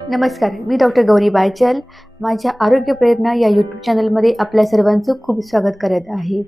नमस्कार मी डॉक्टर गौरी बायचल. माझ्या आरोग्य प्रेरणा या यूट्यूब चॅनलमध्ये आपल्या सर्वांचं खूप स्वागत करत आहे.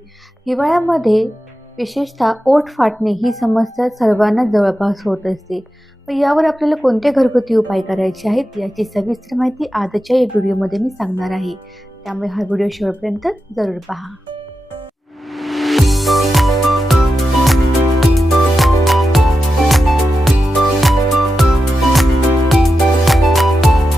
हिवाळ्यामध्ये विशेषतः ओठ फाटणे ही समस्या सर्वांना जवळपास होत असते. पण यावर आपल्याला कोणते घरगुती उपाय करायचे आहेत याची सविस्तर माहिती आजच्या या व्हिडिओमध्ये मी सांगणार आहे. त्यामुळे हा व्हिडिओ शेवटपर्यंत जरूर पहा.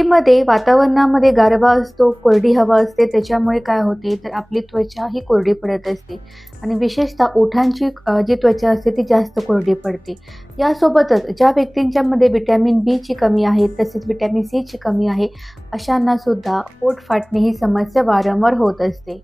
थंडीमध्ये वातावरणामध्ये गारवा असतो कोरडी हवा असते त्याच्यामुळे काय होते तर आपली त्वचा ही कोरडी पडत असते. आणि विशेषतः ओठांची जी त्वचा असते ती जास्त कोरडी पडते. यासोबतच ज्या व्यक्तींच्यामध्ये विटॅमिन बीची कमी आहे तसेच विटॅमिन सीची कमी आहे अशांनासुद्धा पोट फाटणे ही समस्या वारंवार होत असते.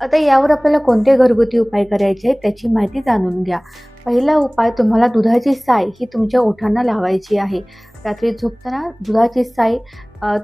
आता यावर आपल्याला कोणते घरगुती उपाय करायचे आहेत त्याची माहिती जाणून घ्या. पहिला उपाय तुम्हाला दुधाची साय ही तुमच्या ओठांना लावायची आहे. रात्री झोपताना दुधाची साय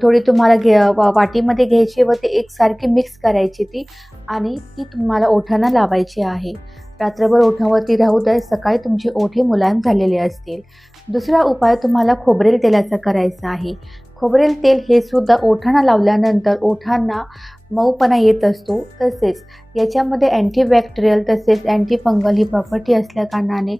थोडी तुम्हाला घे वाटीमध्ये घ्यायची व ते एकसारखी मिक्स करायची ती आणि ती तुम्हाला ओठांना लावायची आहे. रात्रभर ओठावरती राहू तर सकाळी तुमचे ओठे मुलायम झालेले असतील. दुसरा उपाय तुम्हाला खोबरेल तेलाचा करायचा आहे. खोबरेल तेल हे सुद्धा ओठांना लावल्यानंतर ओठांना मऊपणा येत असतो. तसेच याच्यामध्ये अँटीबॅक्टेरियल तसेच अँटीफंगल ही प्रॉपर्टी असल्याकारणाने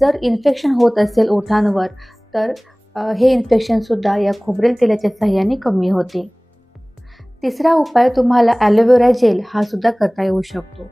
जर इन्फेक्शन होत असेल ओठांवर तर हे इन्फेक्शनसुद्धा या खोबरेल तेलाच्या साह्याने कमी होते. तिसरा उपाय तुम्हाला ॲलोवेरा जेल हा सुद्धा करता येऊ शकतो.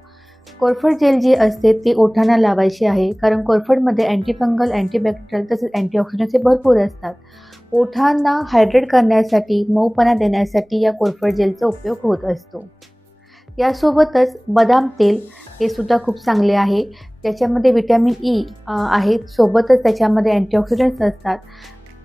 कोरफड जेल जी असते ती ओठांना लावायची आहे. कारण कोरफडमध्ये अँटीफंगल अँटीबॅक्टेरियल तसेच अँटीऑक्सिडंट्स हे भरपूर असतात. ओठांना हायड्रेट करण्यासाठी मऊपणा देण्यासाठी या कोरफड जेलचा उपयोग होत असतो. यासोबतच बदाम तेल हे सुद्धा खूप चांगले आहे. त्याच्यामध्ये विटॅमिन ई e, आहे. सोबतच त्याच्यामध्ये अँटीऑक्सिडंट्स असतात.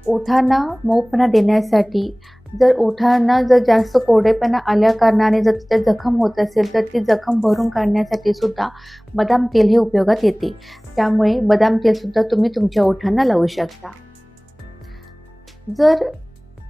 ओठांना मऊपणा देण्यासाठी जर ओठांना जर जास्त कोरडेपणा आल्या कारणाने जर तिथे जखम होत असेल तर ती जखम भरून काढण्यासाठी सुद्धा बदाम तेल हे उपयोगात येते. त्यामुळे बदाम तेलसुद्धा तुम्ही तुमच्या ओठांना लावू शकता. जर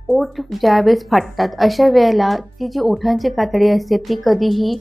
ओठ ज्यावेळेस फाटतात अशा वेळेला ती जी ओठांची कातडी असते ती कधीही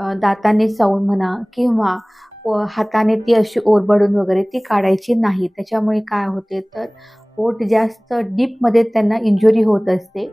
दाताने चावून म्हणा किंवा व हाताने ती अशी ओरबडून वगैरे ती काढायची नाही. त्याच्यामुळे काय होते तर ओठ जास्त डीपमध्ये त्यांना इंजुरी होत असते.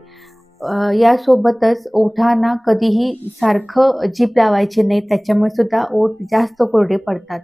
यासोबतच ओठांना कधीही सारखं जीप लावायचे नाही त्याच्यामुळे सुद्धा ओठ जास्त कोरडे पडतात.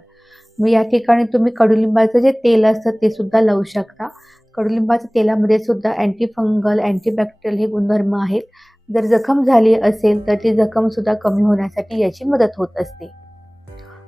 मग या ठिकाणी तुम्ही कडुलिंबाचं जे तेल असतं ते सुद्धा लावू शकता. कडुलिंबाच्या तेलामध्ये सुद्धा अँटीफंगल अँटीबॅक्टेरियल हे गुणधर्म आहेत. जर जखम झाली असेल तर ती जखमसुद्धा कमी होण्यासाठी याची मदत होत असते.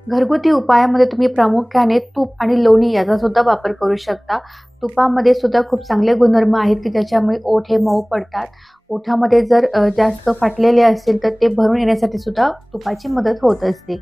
घरगुती उपायामध्ये तुम्ही प्रामुख्याने तूप आणि लोणी याचा सुद्धा वापर करू शकता. तुपामध्ये सुद्धा खूप चांगले गुणधर्म आहेत की ज्याच्यामुळे ओठ हे मऊ पडतात. ओठामध्ये जर जास्त फाटलेले असतील तर ते भरून येण्यासाठी सुद्धा तुपाची मदत होत असते.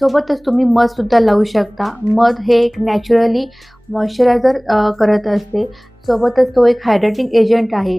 सोबतच तुम्ही मध सुद्धा लावू शकता. मध हे एक नॅचरली मॉइश्चरायझर करत असते. सोबतच तो एक हायड्रेटिंग एजंट आहे.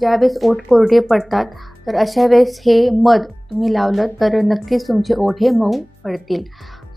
ज्यावेळेस ओठ कोरडे पडतात तर अशा वेळेस हे मध तुम्ही लावलं तर नक्कीच तुमचे ओठ हे मऊ पडतील.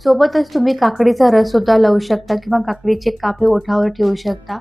सोबतच तुम्ही काकडीचा रससुद्धा लावू शकता किंवा काकडीचे कापे ओठावर ठेवू शकता.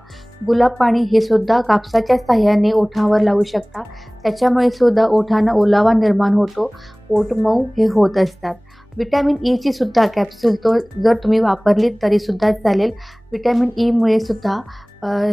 गुलाब पाणी हे सुद्धा कापसाच्या साह्याने ओठावर लावू शकता. त्याच्यामुळे सुद्धा ओठांना ओलावा निर्माण होतो. ओठ मऊ हे होत असतात. विटॅमिन ईची e सुद्धा कॅप्सूल तो जर तुम्ही वापरली तरीसुद्धा चालेल. विटॅमिन ईमुळे e सुद्धा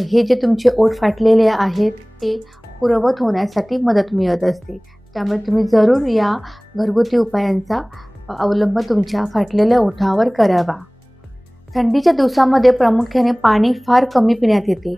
हे जे तुमचे ओठ फाटलेले आहेत ते पुरवत होण्यासाठी मदत मिळत असते. त्यामुळे तुम्ही जरूर या घरगुती उपायांचा अवलंब तुमच्या फाटलेल्या ओठावर करावा. थंडीच्या दिवसामध्ये प्रामुख्याने पाणी फार कमी पिण्यात येते.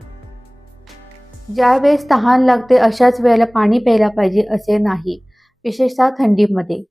ज्यावेळेस तहान लागते अशाच वेळेला पाणी प्यायला पाहिजे असे नाही विशेषतः थंडीमध्ये.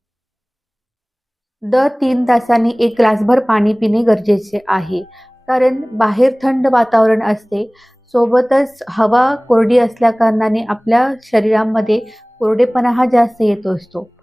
दर तीन तासांनी एक ग्लासभर पाणी पिणे गरजेचे आहे. कारण बाहेर थंड वातावरण असते सोबतच हवा कोरडी असल्याकारणाने आपल्या शरीरामध्ये कोरडेपणा हा जास्त येत असतो.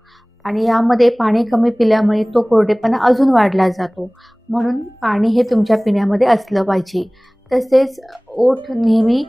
आणि यामध्ये पाणी कमी पिल्यामुळे तो कोरडेपणा अजून वाढला जातो. म्हणून पाणी हे तुमच्या पिण्यामध्ये असलं पाहिजे. तसेच ओठ नेहमी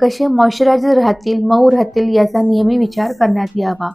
कसे मॉइश्चरायझर राहतील मऊ राहतील याचा नेहमी विचार करण्यात यावा.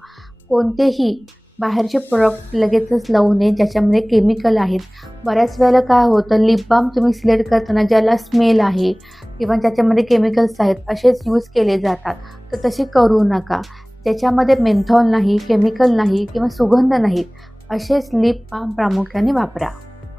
कोणतेही बाहेरचे प्रोडक्ट लगेचच लावू नये ज्याच्यामध्ये केमिकल आहेत. बऱ्याच वेळेला काय होतं लिप बाम तुम्ही सिलेक्ट करताना ज्याला स्मेल आहे किंवा ज्याच्यामध्ये केमिकल्स आहेत असेच यूज केले जातात. तर तसे करू नका. त्याच्यामध्ये मेन्थॉल नाही केमिकल नाही किंवा सुगंध नाहीत असेच लिप बाम प्रामुख्याने वापरा.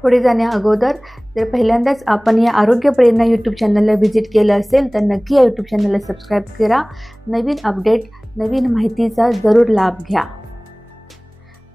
पुढे जाण्या अगोदर जर पहिल्यांदाच आपण या आरोग्य प्रेरणा यूट्यूब चॅनलला व्हिजिट केलं असेल तर नक्की या यूट्यूब चॅनलला सबस्क्राईब करा. नवीन अपडेट नवीन माहितीचा जरूर लाभ घ्या.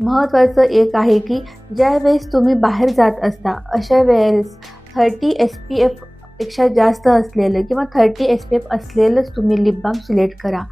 महत्त्वाचं एक आहे की ज्यावेळेस तुम्ही बाहेर जात असता अशा वेळेस थर्टी एस पी एफ पेक्षा जास्त असलेलं किंवा थर्टी एस पी एफ असलेलंच तुम्ही लिप बाम सिलेक्ट करा.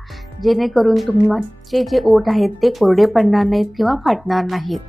जेणेकरून तुमचे जे ओठ आहेत ते कोरडे पडणार नाहीत किंवा फाटणार नाहीत.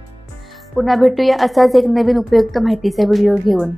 पुन्हा भेटूया असाच एक नवीन उपयुक्त माहितीचा व्हिडिओ घेऊन.